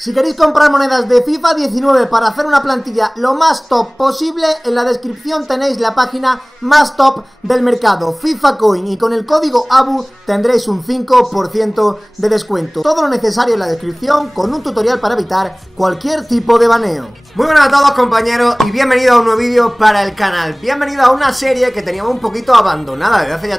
Si queréis comprar monedas de FIFA 19 para hacer una plantilla lo más top posible, en la descripción tenéis la página más top del mercado, FIFA Coin, y con el código ABU tendréis un 5% de descuento. Todo lo necesario en la descripción con un tutorial para evitar cualquier tipo de baneo. Muy buenas a todos compañeros y bienvenidos a un nuevo vídeo para el canal Bienvenidos a una serie que teníamos un poquito abandonada desde hace ya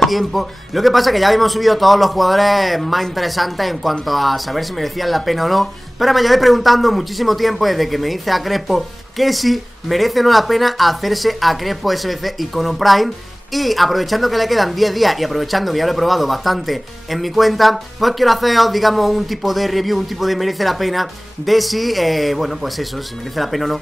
tiempo Lo que pasa es que ya habíamos subido todos los jugadores más interesantes en cuanto a saber si merecían la pena o no Pero me llevé preguntando muchísimo tiempo desde que me dice a Crespo que si merece o no la pena hacerse a Crespo SBC Icono Prime y aprovechando que le quedan 10 días y aprovechando que ya lo he probado bastante en mi cuenta, pues quiero haceros, digamos, un tipo de review, un tipo de merece la pena de si, eh, bueno, pues eso, si merece la pena o no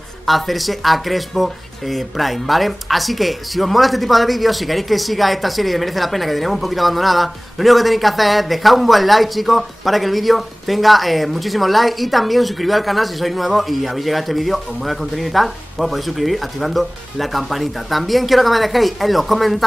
hacerse a Crespo eh, Prime, ¿vale? Así que, si os mola este tipo de vídeos, si queréis que siga esta serie de merece la pena, que tenemos un poquito abandonada, lo único que tenéis que hacer es dejar un buen like, chicos, para que el vídeo tenga eh, muchísimos likes y también suscribiros al canal si sois nuevos y habéis llegado a este vídeo, os mola el contenido y tal, pues podéis suscribir activando la campanita. También quiero que me dejéis en los comentarios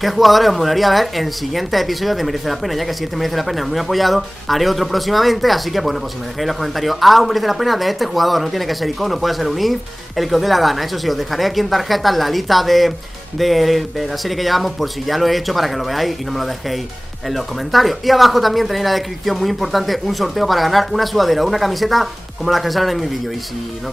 qué jugadores os molaría ver en siguientes episodios de Merece la Pena, ya que si este Merece la Pena es muy apoyado, haré otro próximamente, así que bueno, pues si me dejáis los comentarios, ah, Merece la Pena de este jugador, no tiene que ser icono, puede ser un if, el que os dé la gana, eso sí, os dejaré aquí en tarjetas la lista de, de la serie que llevamos por si ya lo he hecho para que lo veáis y no me lo dejéis en los comentarios. Y abajo también tenéis en la descripción muy importante un sorteo para ganar una sudadera o una camiseta como las que salen en mi vídeo. Y si no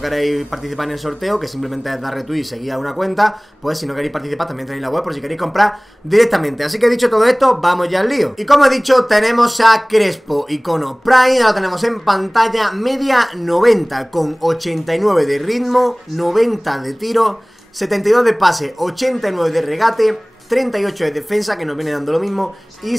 queréis participar en el sorteo, que simplemente es dar retweet y seguir a una cuenta, pues si no queréis participar también tenéis la web por si queréis comprar directamente. Así que dicho todo esto, vamos ya al lío. Y como he dicho, tenemos a Crespo, icono Prime, lo tenemos en pantalla media 90 con 89 de ritmo, 90 de tiro, 72 de pase, 89 de regate 38 de defensa, que nos viene dando lo mismo, y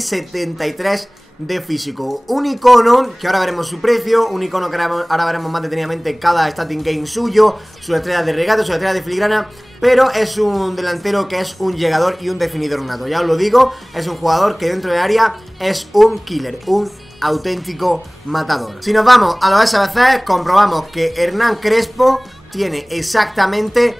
73 de físico. Un icono, que ahora veremos su precio, un icono que ahora veremos más detenidamente cada starting game suyo, su estrella de regate, su estrella de filigrana, pero es un delantero que es un llegador y un definidor nato. Ya os lo digo, es un jugador que dentro de área es un killer, un auténtico matador. Si nos vamos a los SBC, comprobamos que Hernán Crespo tiene exactamente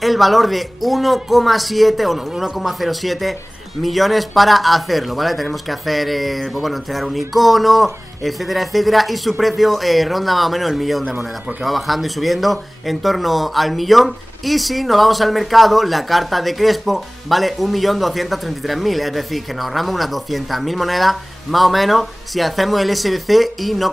el valor de 1,7 o no, 1,07 millones para hacerlo, ¿vale? Tenemos que hacer, eh, pues bueno, entregar un icono, etcétera, etcétera Y su precio eh, ronda más o menos el millón de monedas Porque va bajando y subiendo en torno al millón Y si nos vamos al mercado, la carta de Crespo vale 1.233.000 Es decir, que nos ahorramos unas 200.000 monedas más o menos Si hacemos el SBC y no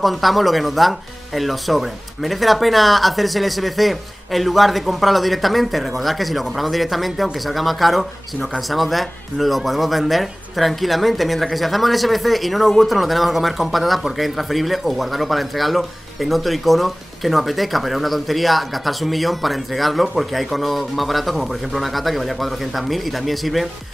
contamos lo que nos dan en los sobres ¿Merece la pena hacerse el SBC en lugar de comprarlo directamente? Recordad que si lo compramos directamente, aunque salga más caro Si nos cansamos de, lo podemos vender tranquilamente. Mientras que si hacemos el SBC y no nos gusta, nos lo tenemos que comer con patatas porque es intransferible o guardarlo para entregarlo en otro icono que nos apetezca, pero es una tontería gastarse un millón para entregarlo porque hay iconos más baratos como por ejemplo una cata que valía 400.000 y también sirven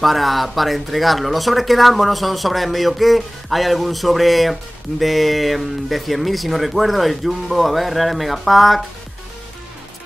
para, para entregarlo. Los sobres que dan, bueno, son sobres medio que, hay algún sobre de, de 100.000 si no recuerdo, el Jumbo, a ver, Rare Mega Pack...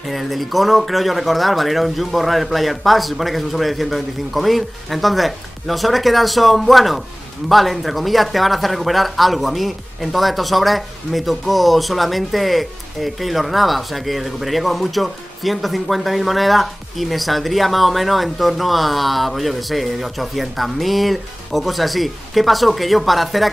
En el del icono, creo yo recordar, vale, era un Jumbo Rare Player Pack, se supone que es un sobre de 125.000 Entonces, los sobres que dan son buenos vale, entre comillas, te van a hacer recuperar algo. A mí, en todos estos sobres, me tocó solamente eh, Keylor Nava, o sea que recuperaría como mucho 150.000 monedas y me saldría más o menos en torno a, pues yo que sé, de 800.000 o cosas así. ¿Qué pasó? Que yo para hacer a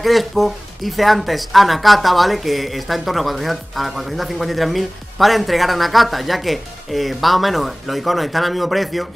Crespo hice antes a Nakata, ¿vale? Que está en torno a, 453.000 para entregar a Nakata, ya que eh, más o menos los iconos están al mismo precio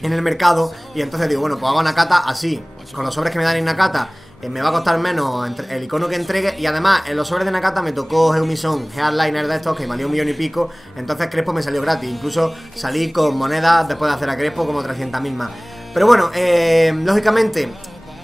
en el mercado y entonces digo, bueno, pues hago Nakata así, con los sobres que me dan en Nakata eh, me va a costar menos el icono que entregue Y además, en los sobres de Nakata me tocó Heumison Headliner de estos que valió un millón y pico Entonces Crespo me salió gratis. Incluso salí con monedas después de hacer a Crespo como 300.000 más. Pero bueno, eh, lógicamente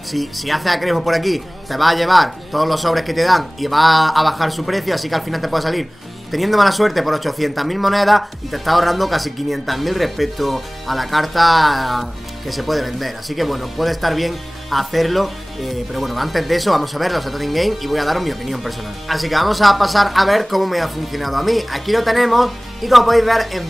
si, si haces a Crespo por aquí Te va a llevar todos los sobres que te dan Y va a bajar su precio Así que al final te puede salir teniendo mala suerte por 800.000 monedas y te está ahorrando casi 500.000 respecto a la carta que se puede vender. Así que bueno, puede estar bien hacerlo eh, Pero bueno, antes de eso vamos a ver los starting game Y voy a daros mi opinión personal. Así que vamos a pasar a ver cómo me ha funcionado a mí. Aquí lo tenemos Y como podéis ver, en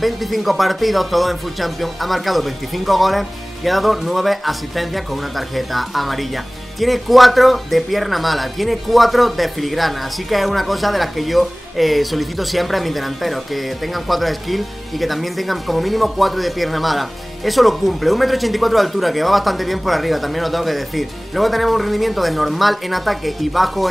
25 partidos Todo en Full Champion ha marcado 25 goles Y ha dado 9 asistencias con una tarjeta amarilla tiene 4 de pierna mala, tiene 4 de filigrana Así que es una cosa de las que yo eh, solicito siempre a mis delanteros Que tengan 4 de skill y que también tengan como mínimo 4 de pierna mala. Eso lo cumple, 1,84m de altura que va bastante bien por arriba, también lo tengo que decir. Luego tenemos un rendimiento de normal en ataque y bajo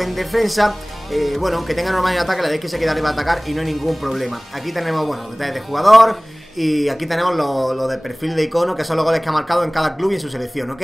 en defensa. Eh, bueno, que tenga normal en ataque, le deis que se quede arriba a atacar y no hay ningún problema. Aquí tenemos, bueno, detalles de jugador y aquí tenemos lo, de perfil de icono, que son los goles que ha marcado en cada club y en su selección, ¿ok?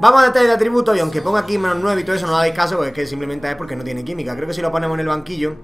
Vamos a detalles de atributo y aunque ponga aquí menos 9 y todo eso, no hagáis caso, porque es que simplemente es porque no tiene química. Creo que si lo ponemos en el banquillo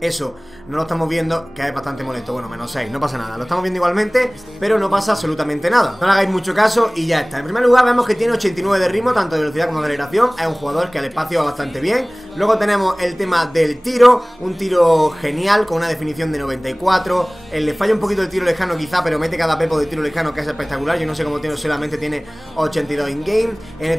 eso no lo estamos viendo, que es bastante molesto. Bueno, menos 6, no pasa nada, lo estamos viendo igualmente Pero no pasa absolutamente nada. No le hagáis mucho caso y ya está. En primer lugar vemos que tiene 89 de ritmo, tanto de velocidad como de aceleración. Es un jugador que al espacio va bastante bien Luego tenemos el tema del tiro Un tiro genial, con una definición de 94 eh, Le falla un poquito el tiro lejano quizá Pero mete cada pepo de tiro lejano que es espectacular. Yo no sé cómo tiene, solamente tiene 82 in-game. En el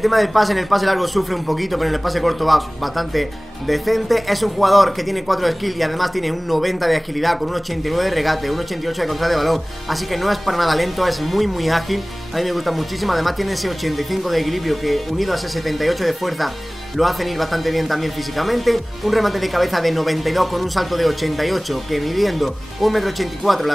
tema del pase, en el pase largo sufre un poquito Pero en el pase corto va bastante decente. Es un jugador que tiene 4 skills y además tiene un 90 de agilidad Con un 89 de regate, un 88 de control de balón. Así que no es para nada lento, es muy muy ágil. A mí me gusta muchísimo, además tiene ese 85 de equilibrio Que unido a ese 78 de fuerza lo hacen ir bastante bien también físicamente. Un remate de cabeza de 92 con un salto de 88 que midiendo 1,84m la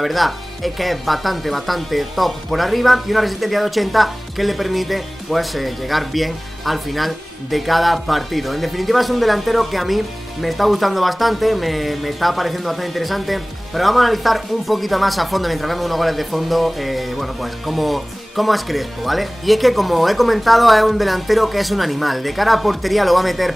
verdad es que es bastante, bastante top por arriba. Y una resistencia de 80 que le permite pues eh, llegar bien al final de cada partido. En definitiva es un delantero que a mí me está gustando bastante, me, está pareciendo bastante interesante. Pero vamos a analizar un poquito más a fondo mientras vemos unos goles de fondo, eh, bueno pues como como es Crespo, ¿vale? Y es que como he comentado es un delantero que es un animal De cara a portería lo va a meter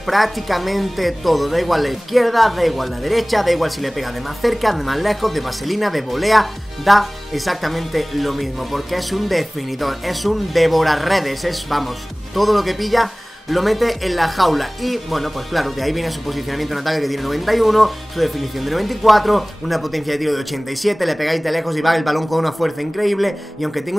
prácticamente todo Da igual la izquierda, da igual la derecha Da igual si le pega de más cerca, de más lejos, de vaselina, de volea Da exactamente lo mismo Porque es un definidor, es un devorarredes Es, vamos, todo lo que pilla lo mete en la jaula y bueno, pues claro, de ahí viene su posicionamiento en ataque que tiene 91, su definición de 94, una potencia de tiro de 87, le pegáis de lejos y va el balón con una fuerza increíble y aunque tenga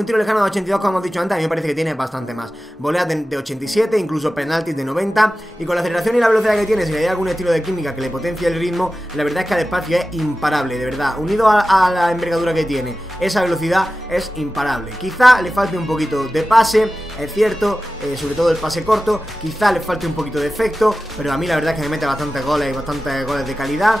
un tiro lejano de 82 como hemos dicho antes, a mí me parece que tiene bastante más. Voleas de, 87, incluso penaltis de 90 y con la aceleración y la velocidad que tiene, si le hay algún estilo de química que le potencia el ritmo, la verdad es que al espacio es imparable, de verdad, unido a, la envergadura que tiene, esa velocidad es imparable. Quizá le falte un poquito de pase, es cierto, eh, sobre todo el pase corto, Quizá le falte un poquito de efecto, pero a mí la verdad es que me mete bastantes goles y bastantes goles de calidad.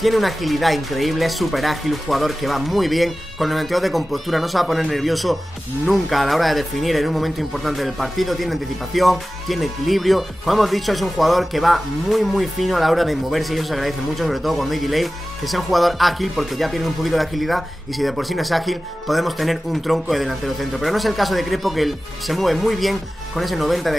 Tiene una agilidad increíble, es súper ágil, un jugador que va muy bien, con 92 de compostura, no se va a poner nervioso nunca a la hora de definir en un momento importante del partido. Tiene anticipación, tiene equilibrio. Como hemos dicho, es un jugador que va muy muy fino a la hora de moverse y eso se agradece mucho, sobre todo cuando hay delay. Que sea un jugador ágil porque ya pierde un poquito de agilidad y si de por sí no es ágil, podemos tener un tronco de delantero centro. Pero no es el caso de Crespo que se mueve muy bien con ese 90 de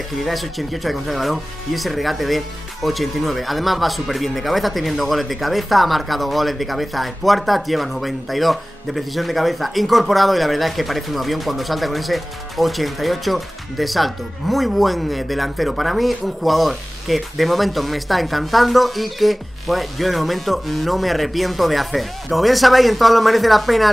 agilidad, ese 88 de control de balón y ese regate de 89. Además va súper bien de cabeza, teniendo goles de cabeza, ha marcado goles de cabeza a Espuerta, lleva 92 de precisión de cabeza incorporado y la verdad es que parece un avión cuando salta con ese 88 de salto. Muy buen eh, delantero para mí, un jugador que de momento me está encantando y que pues yo de momento no me arrepiento de hacer. Como bien sabéis, en todo lo merece la pena,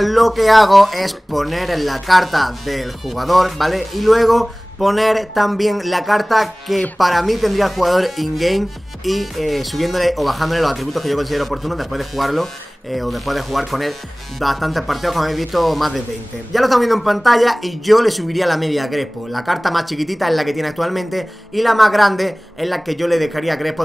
lo que hago es poner la carta del jugador, ¿vale? Y luego poner también la carta que para mí tendría el jugador in-game y eh, subiéndole o bajándole los atributos que yo considero oportunos después de jugarlo eh, o después de jugar con él bastantes partidos, como habéis visto, más de 20. Ya lo estamos viendo en pantalla y yo le subiría la media a Crespo. La carta más chiquitita es la que tiene actualmente y la más grande es la que yo le dejaría a Crespo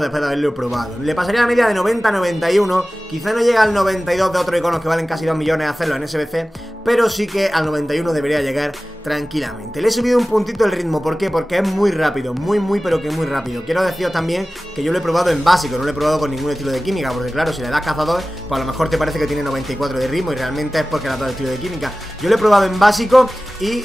después de haberlo probado. Le pasaría la media de 90 a 91, quizá no llega al 92 de otros iconos que valen casi 2 millones hacerlo en SBC, pero sí que al 91 debería llegar tranquilamente. Le he subido un puntito el ritmo, ¿por qué? Porque es muy rápido, muy muy pero que muy rápido. Quiero deciros también que yo lo he probado en básico, no lo he probado con ningún estilo de química, porque claro, si le das cazador, pues a lo mejor te parece que tiene 94 de ritmo y realmente es porque ha dado el tiro de química. Yo lo he probado en básico y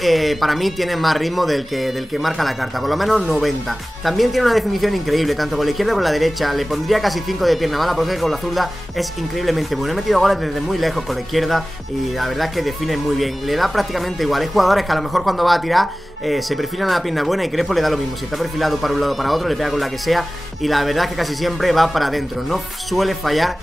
eh, para mí tiene más ritmo del que, del que marca la carta, por lo menos 90. También tiene una definición increíble, tanto con la izquierda como con la derecha. Le pondría casi 5 de pierna mala porque con la zurda es increíblemente bueno. He metido goles desde muy lejos con la izquierda y la verdad es que define muy bien. Le da prácticamente igual. Hay jugadores que a lo mejor cuando va a tirar eh, se perfilan a la pierna buena y Crespo le da lo mismo. Si está perfilado para un lado o para otro, le pega con la que sea y la verdad es que casi siempre va para adentro. No suele fallar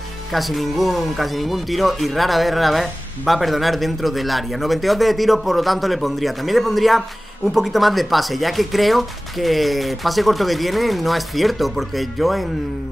casi ningún, casi ningún tiro y rara vez, rara vez va a perdonar dentro del área. 92 de tiro, por lo tanto le pondría. También le pondría un poquito más de pase, ya que creo que pase corto que tiene no es cierto, porque yo en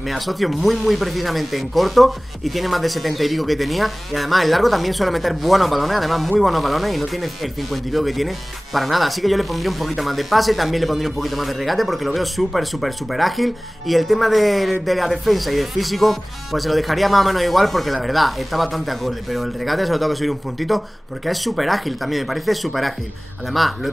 me asocio muy muy precisamente en corto y tiene más de 70 y pico que tenía. Y además el largo también suele meter buenos balones, además muy buenos balones y no tiene el 50 y pico que tiene para nada, así que yo le pondría un poquito más de pase, también le pondría un poquito más de regate porque lo veo súper súper súper ágil. Y el tema de, la defensa y del físico pues se lo dejaría más o menos igual porque la verdad está bastante acorde, pero el regate se lo tengo que subir un puntito porque es súper ágil también, me parece súper ágil, además lo he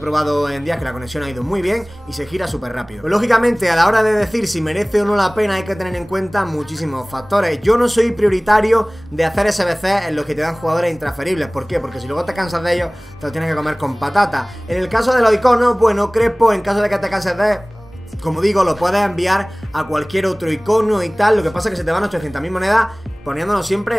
probado en días que la conexión ha ido muy bien y se gira súper rápido, lógicamente a la hora de decir si merece o no la pena que tener en cuenta muchísimos factores. Yo no soy prioritario de hacer SBC en los que te dan jugadores intransferibles. ¿Por qué? Porque si luego te cansas de ellos, te lo tienes que comer con patata. En el caso de los iconos, bueno, Crespo, en caso de que te canses de como digo, lo puedes enviar a cualquier otro icono y tal. Lo que pasa es que se te van 800.000 monedas poniéndonos siempre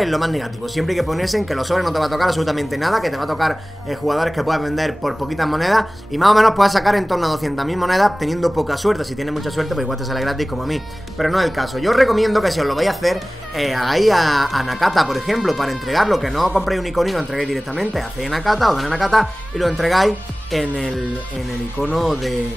en lo más negativo. Siempre que ponerse que los sobres no te va a tocar absolutamente nada, que te va a tocar eh, jugadores que puedes vender por poquitas monedas y más o menos puedes sacar en torno a 200.000 monedas teniendo poca suerte. Si tienes mucha suerte, pues igual te sale gratis como a mí. Pero no es el caso. Yo os recomiendo que si os lo vais a hacer, eh, hagáis a, Nakata, por ejemplo, para entregarlo, que no compréis un icono y lo entreguéis directamente. Hacéis a Nakata o dan a Nakata y lo entregáis en el, en el icono de,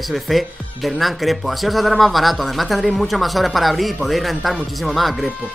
SBC de Hernán Crespo. Así os saldrá más barato. Además tendréis mucho más sobres para abrir y podéis rentar muchísimo más a Crespo.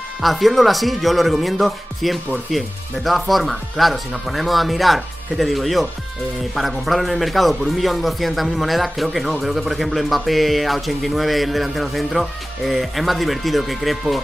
Así, yo lo recomiendo 100%. De todas formas, claro, si nos ponemos a mirar ¿qué te digo yo? Eh, para comprarlo en el mercado por 1.200.000 monedas, creo que no. Creo que, por ejemplo, Mbappé a 89, el delantero centro, eh, es más divertido que Crespo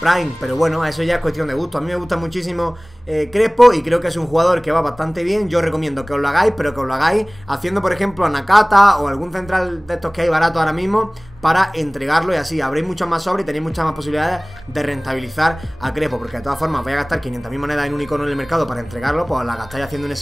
Prime. Pero bueno, eso ya es cuestión de gusto. A mí me gusta muchísimo eh, Crespo y creo que es un jugador que va bastante bien. Yo recomiendo que os lo hagáis, pero que os lo hagáis haciendo, por ejemplo, a Nakata o algún central de estos que hay barato ahora mismo para entregarlo y así habréis mucho más sobre y tenéis muchas más posibilidades de rentabilizar a Crespo, porque de todas formas voy a gastar 500.000 monedas en un icono en el mercado para entregarlo, pues la gastáis haciendo un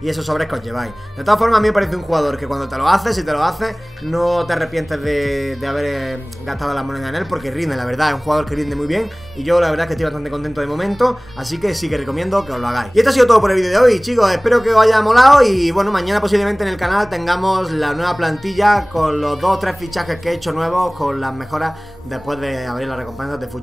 Y esos sobres que os lleváis. De todas formas, a mí me parece un jugador que cuando te lo haces, si te lo haces, no te arrepientes de, haber eh, gastado la moneda en él, porque rinde, la verdad, es un jugador que rinde muy bien y yo la verdad que estoy bastante contento de momento, así que sí que recomiendo que os lo hagáis. Y esto ha sido todo por el vídeo de hoy, chicos, espero que os haya molado y bueno, mañana posiblemente en el canal tengamos la nueva plantilla con los dos o tres fichajes que he hecho nuevos, con las mejoras después de abrir las recompensas de Food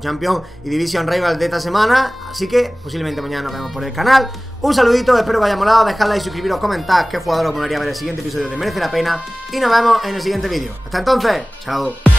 Champion y Division Rival de esta semana. Así que posiblemente mañana nos vemos por el canal. Un saludito, espero que haya molado, dejad like, suscribiros, comentad qué jugador os molaría ver el siguiente episodio de Merece la Pena y nos vemos en el siguiente vídeo. Hasta entonces, chao.